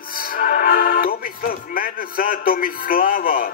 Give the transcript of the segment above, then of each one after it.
Tomislav Manosa Tomislava.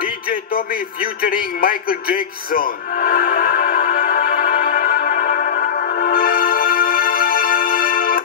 DJ Tommy featuring Michael Jackson.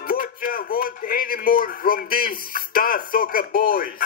What you want anymore from these Star Soccer boys?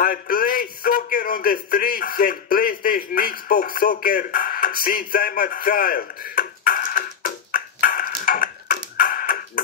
I play soccer on the streets and PlayStation Xbox soccer since I'm a child.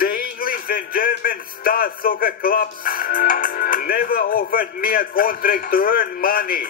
The English and German star soccer clubs never offered me a contract to earn money.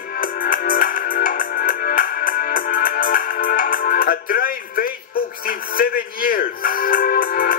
I tried Facebook since seven years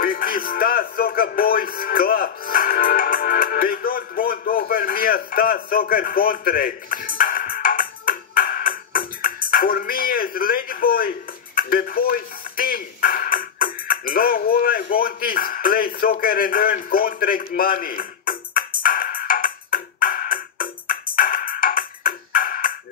with these star soccer boys clubs. They don't want to offer me a star soccer contract. For me as ladyboy, the boys stink. Is play soccer and earn contract money.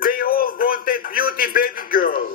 They all wanted beauty baby girl.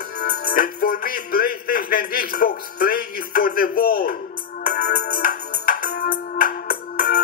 And for me, PlayStation and Xbox playing is for the wall.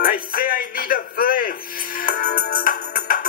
I say I need a flash.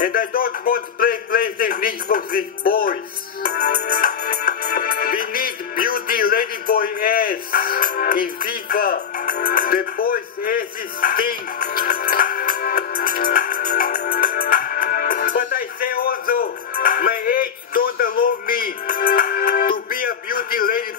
And I don't want to play PlayStation Xbox with boys.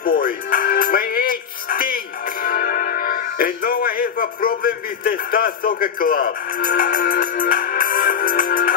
Ladyboy. My age stink. And now I have a problem with the Star Soccer Club.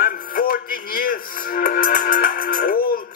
I'm 14 years old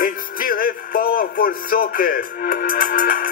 and still have power for soccer.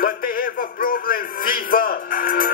But they have a problem FIFA,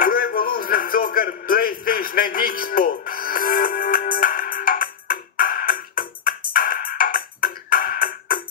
Pro Evolution Soccer, PlayStation and Xbox.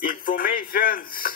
Informations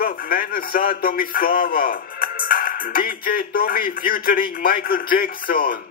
Tomislav Manosa Tomislava DJ Tommy featuring Michael Jackson